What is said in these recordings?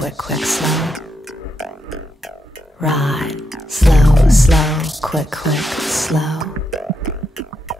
quick, quick, slow. Ride, slow, slow, quick, quick, slow.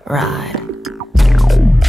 Ride.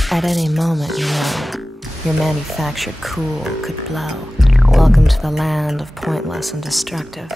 At any moment, you know, your manufactured cool could blow. Welcome to the land of pointless and destructive.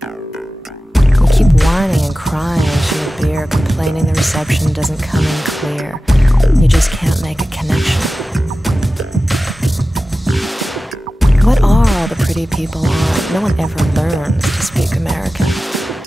You keep whining and crying into your beer, complaining the reception doesn't come in clear. You just can't make a connection. Pretty people on? No one ever learns to speak American.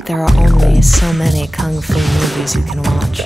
There are only so many kung fu movies you can watch.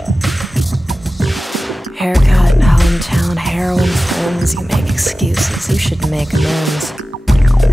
Haircut, hometown, heroin friends, you make excuses, you should make amends.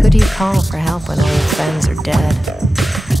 Who do you call for help when all your friends are dead?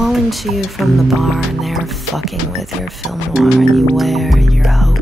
Calling to you from the bar and they're fucking with your film noir and you wear your hope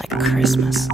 like Christmas.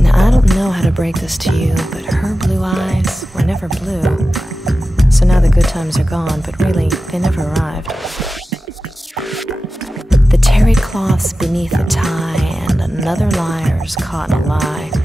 Now I don't know how to break this to you, but her blue eyes were never blue. So now the good times are gone, but really, they never arrived. The terry cloths beneath the tie, and another liar's caught in a lie.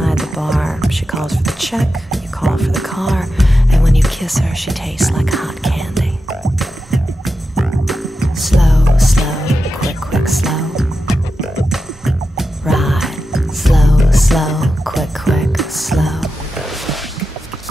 Inside the bar. She calls for the check, you call for the car, and when you kiss her, she tastes like hot candy. Slow, slow, quick, quick, slow. Ride, slow, slow, quick, quick, slow.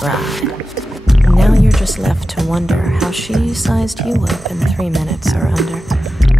Ride. Now you're just left to wonder how she sized you up in three minutes or under.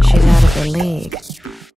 She's out of her league.